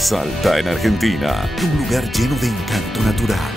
Salta en Argentina, un lugar lleno de encanto natural.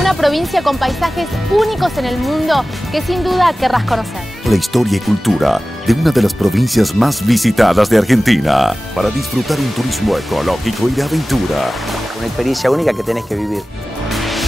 Una provincia con paisajes únicos en el mundo que sin duda querrás conocer. La historia y cultura de una de las provincias más visitadas de Argentina para disfrutar un turismo ecológico y de aventura. Una experiencia única que tenés que vivir.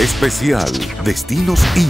Especial Destinos y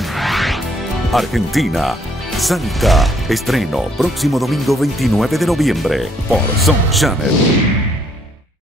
Argentina. Salta. Estreno próximo domingo 29 de noviembre por Son Channel.